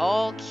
โอเค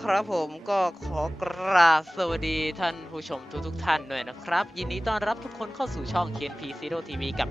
ครับผมก็ขอกราบสวัสดีท่านผู้ชมทุกทุกๆท่านด้วยนะครับ ยินดีต้อนรับทุกคนเข้าสู่ช่อง KNP Zero TV กับ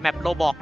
แมปโลบอก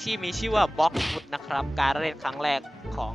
ที่มีชื่อว่า b ล็อกฟุตนะครับ การเล่นครั้งแรกของ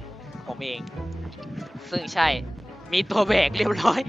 ผมเอง ซึ่งใช่มีตัวแบกเรียบร้อย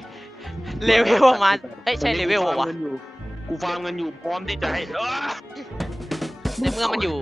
เลเวลประมาณเอ้ยใช่เลเวลกูปะฟาร์มวะเงินอยู่กูฟาร์มเงินอยู่พร้อมที่จะให้เออในเมื่อมันอยู่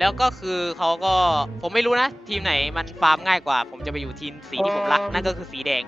แล้วก็คือเขาก็ผมไม่รู้นะ ทีมไหนมันฟาร์มง่ายกว่า ผมจะไปอยู่ทีมสีที่ผมรัก นั่นก็คือสีแดง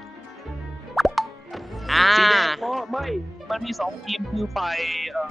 อ่าสีแดงเพราะไม่ มันมีสองทีมคือฝ่ายเอ่อ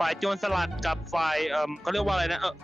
ฝ่ายโจรสลัดกับฝ่ายเอ่อเขาเรียกว่าอะไรนะเออ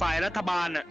ฝ่ายรัฐบาลน่ะ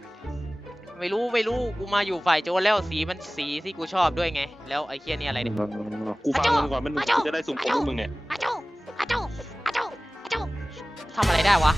ไม่รู้ไม่รู้กูมาอยู่ฝ่ายโจรแล้วสีมันสีที่กูชอบด้วยไง แล้วไอ้เคียนี่อะไรเนี่ย กูฟาร์มเงินก่อนมันกูจะได้สุ่มของพวกมึงเนี่ยอาโจอาโจอาโจอาโจทำอะไรได้วะ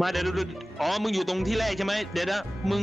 มาเดี๋ยวดูดูอ๋อ มึงอยู่ตรงที่แรกใช่ไหมเดี๋ยวนะ มึง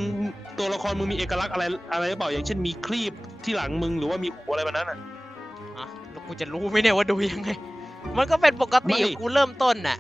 ตัวละครมึงมีเอกลักษณ์อะไรอะไรหรือเปล่า อย่างเช่นมีครีบที่หลังมึงหรือว่ามีหูอะไรแบบนั้นอะ อะแล้วกูจะรู้ไหมเนี่ยว่าดูยังไง มันก็เป็นปกติไม่ ของกูเริ่มต้นน่ะ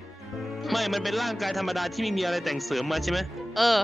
ไม่ มันเป็นร่างกายธรรมดาที่ไม่มีอะไรแต่งเสริมมาใช่ไหมเออ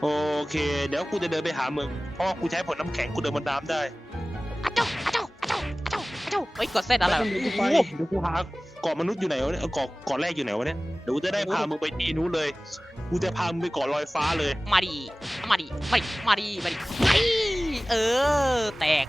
โอเค เดี๋ยวกูจะเดินไปหามึง เพราะว่ากูใช้ผลน้ำแข็งกูเดินบนน้ำได้อาโจอาโจ อาโจอาโจอาโจเฮ้ยกดเส้นอะไรแล้ววะเดี๋ยวกูไปโอ้โหเดี๋ยวกูหาเกาะมนุษย์อยู่ไหนวะเนี่ยเอาเกาะเกาะแรกอยู่ไหนวะเนี่ยเดี๋ยวกูจะได้พามึงไปที่นู้นเลยกูจะพามึงไปเกาะลอยฟ้าเลย มาดีมาดีมาดีมาดีมาดีมาดีเออ แตก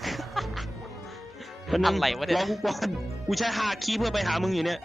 มันนึงอะไรวะเนี่ย รอกูก่อนกูใช้ฮาคีเพื่อไปหามึงอยู่เนี่ย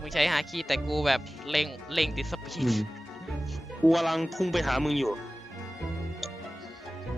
มึงใช้ฮาคีแต่กูแบบเล็งเล็งติดสปีดกูกำลังพุ่งไปหามึงอยู่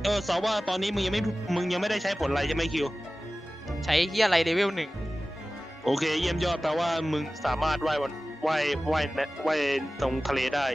เออสาวว่าตอนนี้มึงยังไม่มึงยังไม่ได้ใช้ผลอะไรใช่ไหมคิว ใช้เฮียอะไรเลเวลหนึ่งโอเค เยี่ยมยอดแปลว่ามึงสามารถว่ายวันว่ายว่ายนะว่ายตรงทะเลได้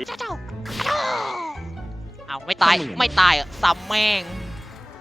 เอาไม่ตายถ้ามึงไม่ตายอะซ้ำแม่ง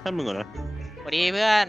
ท่านมึงเหรอนะสวัสดีเพื่อน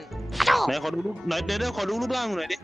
ไหนขอดูรูปไหนเดี๋ยวเดี๋ยวขอดูรูปร่างหน่อยดิ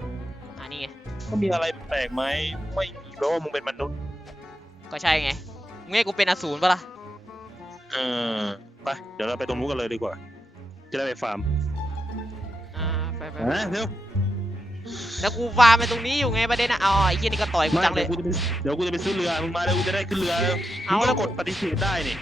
อ่านี่ไงก็มีอะไรแปลกไหมไม่มีแปลว่ามึงเป็นมนุษย์ ก็ใช่ไงมึงให้กูเป็นอสูรปะล่ะเออไปเดี๋ยวเราไปตรงนู้นกันเลยดีกว่า จะได้ไปฟาร์มอ่า ไปไปนะเร็วแล้วกูฟาร์มไปตรงนี้อยู่ไงประเด็นนะอ๋อไอ้เฮียนี่ก็ต่อยกูมาจังเลยเดี๋ยว กูจะไปเดี๋ยวกูจะไปซื้อเรือมึงมาเดี๋ยวกูจะได้ขึ้นเรือแล้วเอามึงแล้ก็วกดปฏิเสธได้นี่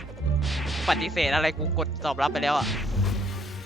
ปฏิเสธอะไรกูกดตอบรับไปแล้วอะ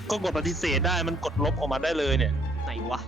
ก็กดปฏิเสธได้มันกดลบออกมาได้เลยเนี่ยไหนวะ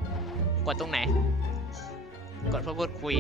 กดตรงไหน กดเพื่อพูดคุย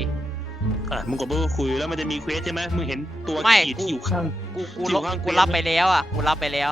อะมึงกดเพื่อคุยแล้วมันจะมีเควสใช่ไหมมึงเห็นตัวไม่ขีดกู ที่อยู่ข้าง กูกูอยู่ลบข้างกูเฟซรับไปแล้วอะกูรับไปแล้ว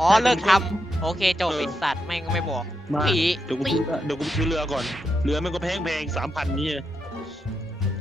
อ๋อใช่เลิกผมทก็ำ โอเคจบเออไปิสัตว์แม่งก็ไม่บอกมา ผีเดี๋ยวกูซื้อเดี๋ยวกูซื้อเรือก่อน เรือมันก็แพงแพงสามพันนี่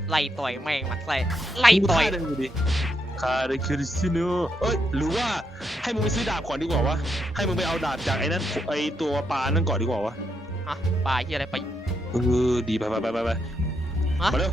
ไล่ต่อยแม่งมันใส่ไล่ต่อยดูดิคาเดคิริซิโนเอ้ยหรือว่าให้มึงไปซื้อดาบก่อนดีกว่าวะให้มึงไปเอาดาบจากไอ้นั่นไอ้ตัวปลานั่นก่อนดีกว่าวะฮะปลาเฮียอะไรไปเออดีไปไปไปไปไปฮะมาเร็ว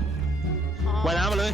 ว่ายน้ำมาเลย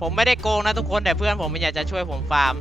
ผมไม่ได้โกงนะทุกคนแต่เพื่อนผมมันอยากจะช่วยผมฟาร์ม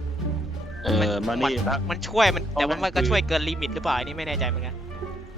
เออมานี่นะ มันช่วยมันแต่ว่ามันก็เอาไงช่วยเกินลิมิตหรือเปล่าอันนี้ไม่แน่ใจเหมือนกัน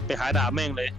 ไปหาดาบแม่งเลย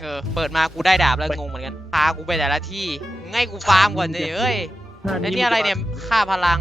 เออเปิดมากูได้ดาบแล้วงงเหมือนกันพากูไปแต่ละที่ง่ายกูฟาร์มก่อนดิเอ้ยแล้วนี่อะไรเนี่ยค่าพลัง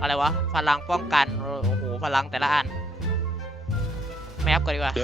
อะไรวะพลังป้องกันเออโอ้โหพลังแต่ละอันแมปก่อนดีกว่า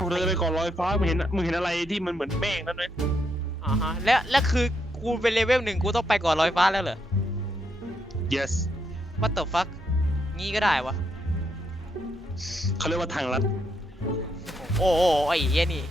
กูเดินไปก่อนลอยฟ้ามึงเห็นมึงเห็นอะไรที่มันเหมือนเมฆนั่นไหมอ่าฮะแล้วแล้วคือ กูเป็นเลเวลหนึ่งกูต้องไปก่อนลอยฟ้าแล้วเหรอ yes What the fuck งี้ก็ได้วะ เขาเรียกว่าทางลัด โอ้โหไอ้เหี้ยนี่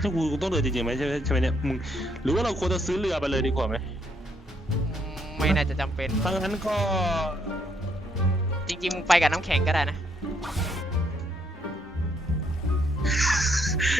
ถ้ากูต้องเดินจริงๆไหมใช่ไหมใช่ไหมเนี่ยมึงหรือว่าเราควรจะซื้อเรือไปเลยดีกว่าไหมอืมไม่น่าจะจำเป็นถ้างั้นก็จริงๆมึงไปกับน้ำแข็งก็ได้นะ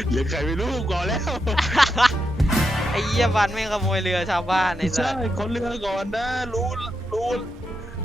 เหลือใครไม่รู้ก่อนแล้วไอ้เหี้ยบันไม่งขโมยเรือชาวบ้านไอ้สัใช่สคนเรือก่อนนะรู้รู้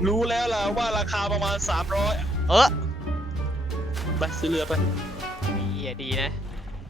รู้แล้วล่ะว่าราคาประมาณ 300เออไปซื้อเรือไปเหี้ยดีนะ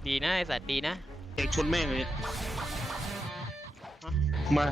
ดีนะไอ้สัตว์ดีนะ เอกชนแม่งเลยมา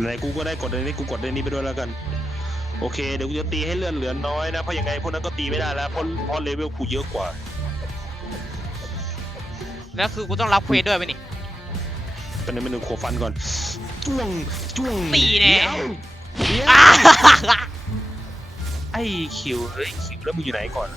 ไหนกูก็ได้กดในนี้กูกดในนี้ไปด้วยแล้วกัน โอเคเดี๋ยวกูจะตีให้เลือดเหลือน้อยนะ เพราะยังไงพวกนั้นก็ตีไม่ได้แล้วเพราะเพราะเลเวลกูเยอะกว่า แล้วคือกูต้องรับเควสด้วยไหมนี่ตอนนี้มันหนึ่งโคฟันก่อน จ้วง จ้วงตีแน่เดี๋ยวเดี๋ยวอ้า ไอ้คิวเฮ้ยคิวแล้วมึงอยู่ไหนก่อน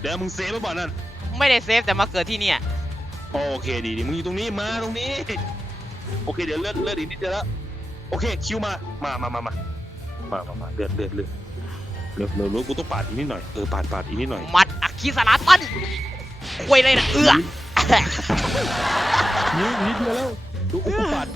เดี๋ยวมึงเซฟไว้ก่อนนั่นไม่ไม่ได้เซฟแต่มาเกิดที่เนี่ยโอเคดีดีมึงอยู่ตรงนี้มาตรงนี้ โอเคเดี๋ยวเลือดเลือดอีกนิดเดียวแล้วโอเคคิวมามามามามา มามามาเลือดเลือดเลือดเลือดเลือดเลือดกูต้องปาดอีกนิดหน่อยเออปาดปาดอีกนิดหน่อยมัดอักคีสลาตันควยเลยนะเอื้อนิดนิดเดียวแล้วดูกูปาด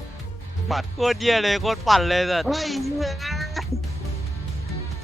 ปาดโคตรเยี่ยเลยโคตรปั่นเลยสัสเฮ้ย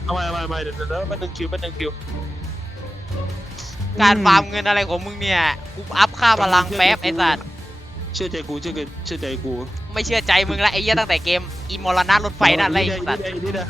เอามาเอามาเอามาเดี๋ยวเดี๋ยวเดี๋ยวมันหนึ่งคิวมันหนึ่งคิวการฟาร์มเงินอะไรของมึงเนี่ยกูอัพค่าพลังแป๊บไอ้สัสเชื่อใจกูเชื่อใจเชื่อใจกู ไม่เชื่อใจมึงละไอ้เหี้ยตั้งแต่เกม อีมอรณะรถไฟนั่นแหละไอ้สัสนี่นี่นะ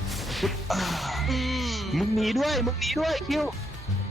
อืมมึงหนีด้วยมึงหนีด้วยคิว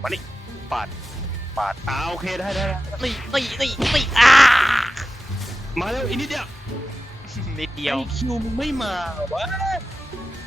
มานี่ปาดปาดอ่าโอเคได้ได้ได้นี่นี่นี่นี่อ่ามาแล้วอีกนิดเดียวนิดเดียวไอ้คิวมึงไม่มาเหรอวะ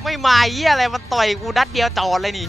ไม่มาไอ้เหี้ยอะไรมันต่อยกูนัดเดียวจอดเลยนี่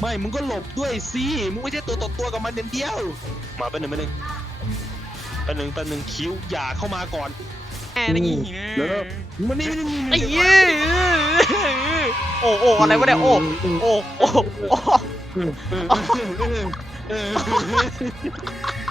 ไม่มึงก็หลบด้วยสิมึงไม่ใช่ตัวต่อตัวกับมันเดียวเดียวมาแป๊บหนึงแป๊บหนึงแป๊บหนึงแป๊บหนึงคิวอย่าเข้ามาก่อน แม่นี่แล้วก็มันนี่นี่นี่ไอ้เหี้ยโอ้โอ้อะไรวะเนี่ยโอ้โอ้โอ้โอ้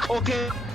โอเค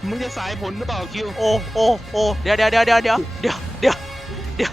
มึงจะสายผลหรือเปล่าคิว โอ้โอ้โอ้เดี๋ยวเดี๋ยวเดี๋ยวเดี๋ยวเดี๋ยวเดี๋ยวเดี๋ยว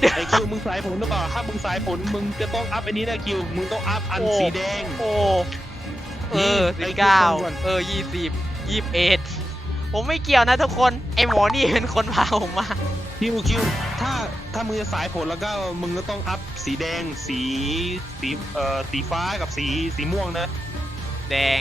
เดี๋ยวไอคิวมึงสายผลหรือเปล่า ถ้ามึงสายผลมึงจะต้องอัพอันนี้นะคิว มึงต้องอัพอันสีแดง โอ้ เออนี่สิบเก้าไอ้คิวก่อนเออยี่สิบยี่สิบเอ็ด ผมไม่เกี่ยวนะทุกคน ไอหมอนี่เป็นคนพาผมมา คิวคิวถ้าถ้ามึงจะสายผลแล้วก็มึงก็ต้องอัพสีแดงสีสีเอ่อสีฟ้ากับสีสีม่วงนะ แดง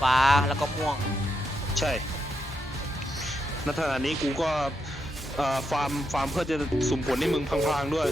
ฟ้า แล้วก็ม่วง ใช่ณขณะนี้กูก็เอ่อฟาร์มฟาร์มเพื่อจะสุ่มผลให้มึงพลางๆด้วย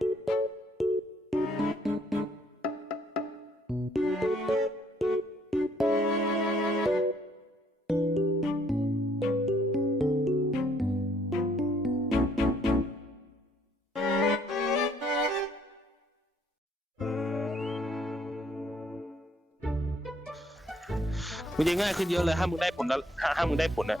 มันจะง่ายขึ้นเยอะเลยถ้ามึงได้ผลแล้วถ้าถ้ามึงได้ผลอะ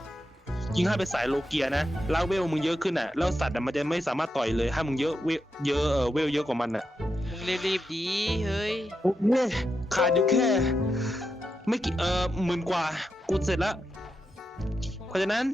ยิ่งถ้าเป็นสายโลเกียนะแล้วเวลมึงเยอะขึ้นอะแล้วสัตว์อะมันจะไม่สามารถต่อยเลยถ้ามึงเยอะเวลเยอะเออเวลเยอะกว่ามันอะมึงรีบๆดีเฮ้ยโอเคขาดอยู่แค่ ไม่กี่เออหมื่นกว่ากูเสร็จแล้วเพราะฉะนั้น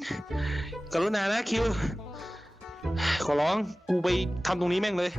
กรุณานะคิว ขอร้องกูไปทำตรงนี้แม่งเลย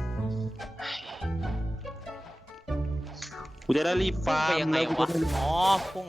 กูจะได้รีบฟาไปร์มยังไงแล้วกูวะ จะได้อ๋อ พุ่ง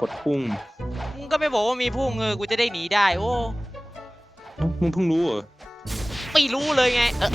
กดพุ่งมึงก็ไม่บอกว่ามีพุ่งเออกูจะได้หนีได้ โอ้ เอ้ามึงเพิ่งรู้เหรอ ไม่รู้เลยไง เออ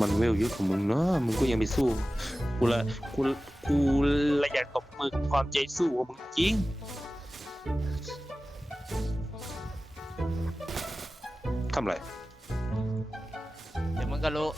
มันเวลเยอะของมึงเนาะมึงก็ยังไปสู้ กูละกูกูละอยากตบมือกับความใจสู้ของมึงจริง ทำไร เดี๋ยวมึงก็รู้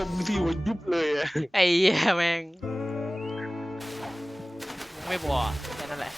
ตบทีว่ายุบเลยอะไอ้เหี้ยแม่งมึงไม่บอกแค่นั้นแหละ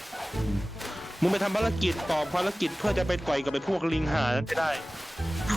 มึงไปทำภารกิจตอบภารกิจเพื่อจะไปต่อยกับไอ้พวกลิงหานั้นจะได้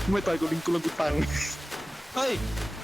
มึงไม่ต่อยกับลิงกุลังกุตังเฮ้ย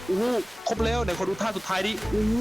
โอ้โหครบแล้วเดี๋ยวขอดูท่าสุดท้ายดิโอ้โห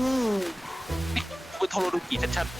นี่กูโทรดูกี่ชัดๆ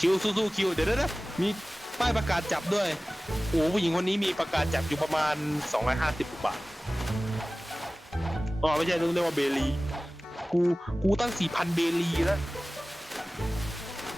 คิวสู้ๆคิวเดี๋ยวนะมี ป้ายประกาศจับด้วยโอ้โหผู้หญิงคนนี้มีประกาศจับอยู่ประมาณ 250บาทอ๋อไม่ใช่ต้องเรียกว่าเบลี กูกูตั้ง 4,000 เบลีแล้ว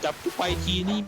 จับกูไปทีนี่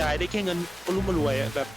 จ่ายได้แค่เงินมรุ่มมารวยอะแบบ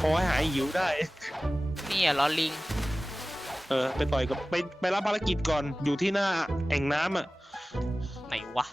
พอให้หายหิวได้ นี่อะล้อลิง เออ ไปต่อยกับไปไปรับภารกิจก่อนอยู่ที่หน้าแอ่งน้ำอะ ไหนวะ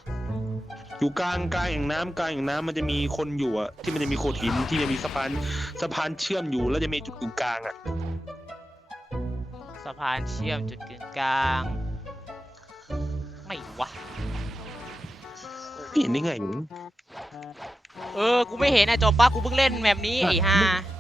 อยู่กลางกลางแอ่งน้ำกลางแอ่งน้ำมันจะมีคนอยู่อะที่มันจะมีโขดหินที่จะมีสะพานสะพานเชื่อมอยู่แล้วจะมีจุดกึ่งกลางอะสะพานเชื่อมจุดกึ่งกลาง ไม่วะพี่เห็นได้ไงเออ กูไม่เห็นอะจบปะกูเพิ่งเล่นแบบนี้ไอ้ห่า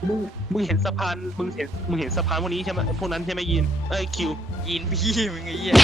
มึงมึงเห็นสะพานมึงเห็นมึงเห็นสะพานพวกนี้ใช่ไหมพวกนั้นใช่ไหมยินเอ้ยคิวยินพี่มึงไอ้เหี้ย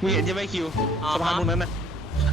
มึงเห็นใช่ไหมคิวอ๋อสะพานพวกนั้นน่ะ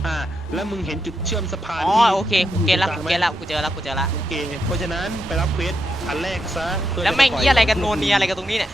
อ่าแล้วมึงเห็นจุดเชื่อมสะพานอ๋อที่โอเคกูเก็ตละกูเก็ตละกูเจอละกูเจอละโอเคเพราะฉะนั้นไปรับเควสอันแรกซะเพื่แล้วแม่งจปเหี้ยอะไรกันโนนเนียอะไรกันตรงนี้เนี่ย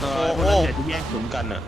เออโอ้พโหวกนั้นเนี่ยที่แย่งผลกันอะ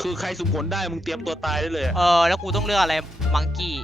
คือใครสุ่มผลได้มึงเตรียมตัวตายได้เลยอะเออแล้วกูต้องเลือกอะไรมังกี้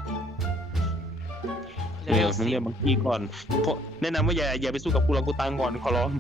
เลเอเวอลมึงสิเรียกมังกี้ก่อนเพราะแนะนำว่าอย่าอย่าไปสู้กับกูรังกูตังก่อนขอร้อง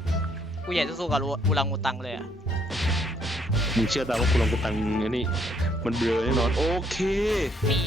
กูอยากจะสู้กับอูรังอูตังเลยอะ มึงเชื่อตามว่ากูรังกูตังอันนี้มันเบลอแน่นอนโอเคนี่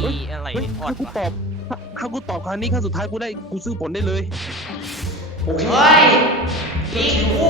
เฮ้ยอะไรเฮ้ยออถ้าดกูวะตอบถ้าถ้ากูตอบครั้งนี้ครั้งสุดท้ายกูได้กูซื้อผลได้เลยโอเค เฮ้ยนี่กู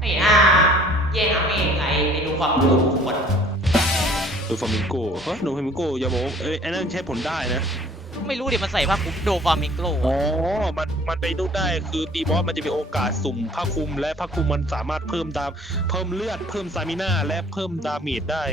ไอ้ห่าแย่งเอาเองไงไอ้ดูความรู้ทุกคนโดฟามิงโกเฮ้ยโดฟามิงโกอย่าบอกว่าเอ้ยไอ้นั่นใช้ผลได้นะ ไม่รู้ดิมันใส่ผ้าคลุมโดฟามิงโกอ๋อ มัน มันไปดูได้ คือตีบอสมันจะมีโอกาสสุ่มผ้าคลุม และผ้าคลุมมันสามารถเพิ่มดาม เพิ่มเลือด เพิ่มซามิน่า และเพิ่มดาเมจได้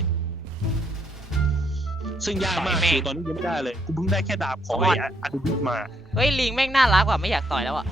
ซึ่งยากมากคือตอนนี้ยังไม่ได้เลย กูเพิ่งได้แค่ดาบของไอ้อะดูบิมา เฮ้ยลิงแม่งน่ารักว่ะไม่อยากต่อยแล้วอะ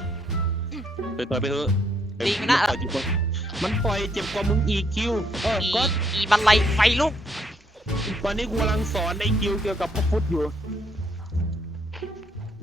ไปต่อยไปเถอะจริงนะมัปล่อยเจ็บกว่ามันปล่อยเจ็บกว่ามึงอีกคิวเอออีก็อีบันไลไฟลุกตอนนี้กูกำลังสอนในคิวเกี่ยวกับพระพุทธอยู่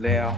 แล้ว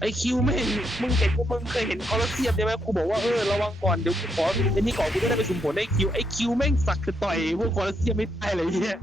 ไอคิวไม่งมึงเห็นกูมึงเคยเห็นคอลเซียมใช่ไหมกูบอกว่าเออระวังก่อนเดี๋ยวกูขอไอ้นี่ก่อนกูจะได้ไปสุ่มผลไอคิวไอคิวแม่งสักคือต่อยพวกคอลเซียมไม่ได้เลยเนี่ย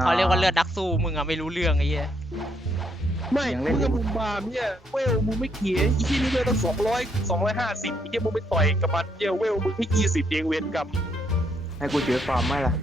เขาเรียกว่าเลือดนักสู้มึงอะไม่รู้เรื่องไอ้เหี้ยไม่มึงกับมึงบามเนี่ยเวลมึงไม่เขียนอีที่นี่เวลตั้งสองร้อยสองร้อยห้าสิบอีที่มึงไปต่อยกับมันเนี่ยเวลมึงแค่ยี่สิบเองเวรกรรมให้กูเจอฟาร์มไหมล่ะ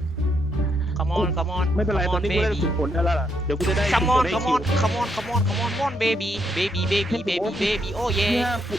คัมอนคัมอนไม่เป็นไรตอนนี้กูได้สุ่มผลได้แล้วล่ะเดี๋ยวกูจะได้คัสุ่มมอผนลไอคัมคิอวนคัมอนคัมอนคัมอนมอนเบบี้เบบี้เบบี้เบบี้เบบี้โอ้เย่เนี่ยกู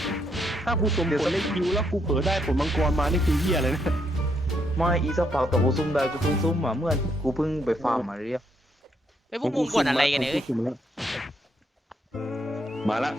ถ้ากูสุ่มผลไอคิวแล้วกูเผลอได้ผลมังกรมานี่คือเหี้ยเลยนะไม่อีสักพักแต่กูซุ่มได้กูเพิ่งซุ่มมาเมื่อกูเพิ่งไปฟาร์มมาเรียบไอ้พวกมึงบ่นอะไรกันเนี่ยเอ้ยมาละ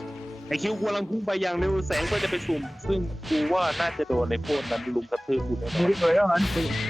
ไอคิวกูกำลังพุ่งไปอย่างเร็วแสงก็จะไปสุ่ม ซึ่งกูว่าน่าจะโดนในพวกนั้นลุมกระทืบกูแน่นมึองนวิ่งเลยแล้วมัน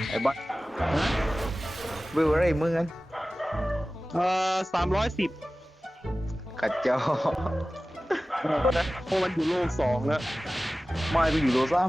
ไอ้บ้า วิ่งอะไรมึงกันเอ่อสามร้อยสิบกัดเจ้านะเพราะมันอยู่โลกสองแล้วไม่กูอยู่โลซ้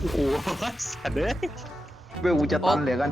โอ้โหสัตว์เอ้ยำเวลกูจะตันเหลือกัน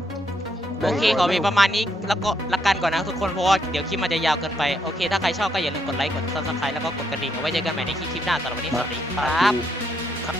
โอเคขอมีประมาณนี้แล้วก็ละกันก่อนนะทุกคนเพราะว่าเดี๋ยวคลิปมันจะยาวเกินไปโอเค ถ้าใครชอบก็อย่าลืมกดไลค์กดซับสไครต์แล้วก็กดกระดิ่งเอาไว้เจอกันใหม่ในคลิปหน้าสำหรับวันนี้สวัสดีครับ ครับ